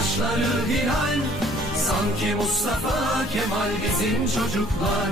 kaşları hilal Sanki Mustafa Kemal bizim çocuklar.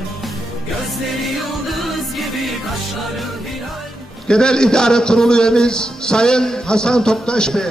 Gözleri yıldız gibi kaşları hilal. Genel İdare Kurulu üyemiz Sayın Hasan Toptaş Bey,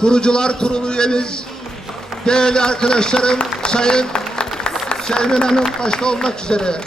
Kurucular Kurulu üyemiz, değerli arkadaşlarım Sayın Şermin Hanım başta olmak üzere,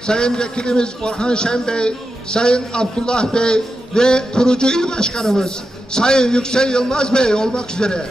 Sayın Vekilimiz Orhan Şen Bey, Sayın Abdullah Bey ve kurucu il başkanımız Sayın Yüksel Yılmaz Bey olmak üzere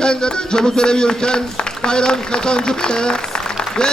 bu görevi yürüten Bayram Kazancı Bey'e ve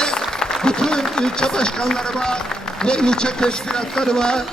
bütün ilçe başkanlarıma ve ilçe teşkilatlarıma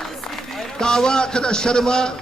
dava arkadaşlarıma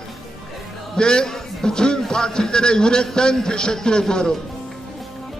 ve bütün partilere yürekten teşekkür ediyorum.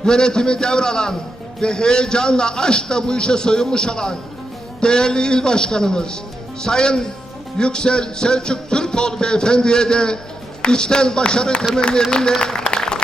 Yönetimi devralan ve heyecanla, aşkla bu işe soyunmuş olan değerli il başkanımız Sayın Yüksel Selçuk Türkoğlu beyefendiye de içten başarı temennileriyle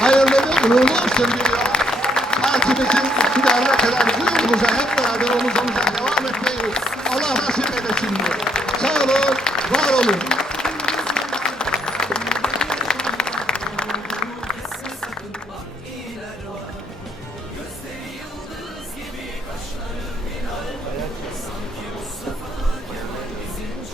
hayırlı ve uğurlu olsun diyor. Partimizin iktidarına kadar bu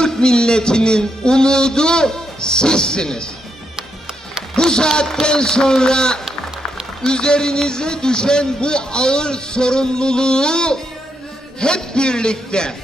Türk milletinin umudu sizsiniz. Bu saatten sonra üzerinize düşen bu ağır sorumluluğu hep birlikte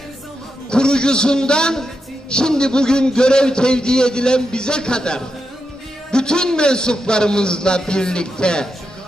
kurucusundan şimdi bugün görev tevdi edilen bize kadar bütün mensuplarımızla birlikte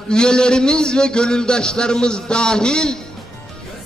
üyelerimiz ve gönüldaşlarımız dahil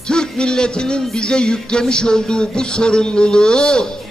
Türk milletinin bize yüklemiş olduğu bu sorumluluğu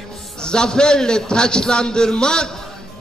zaferle taçlandırmak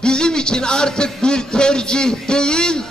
bizim için artık bir tercih değil,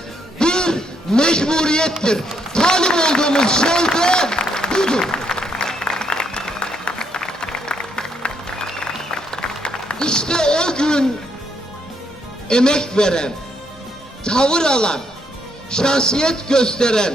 bir mecburiyettir. Talip olduğumuz şey de budur. İşte o gün emek veren, tavır alan, şahsiyet gösteren,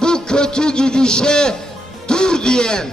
bu kötü gidişe dur diyen,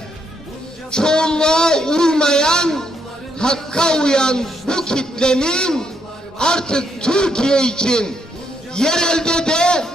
çoğunluğa uymayan, hakka uyan bu kitlenin artık Türkiye için yerelde de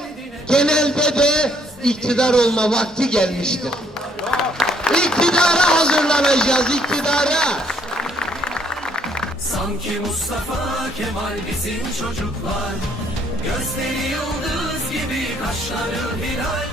genelde de iktidar olma vakti gelmiştir. İktidara hazırlanacağız, iktidara. Sanki Mustafa Kemal bizim çocuklar Gözleri yıldız gibi kaşları hilal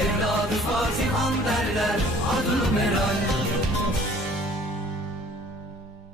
Evladı Fatihan derler adı Meral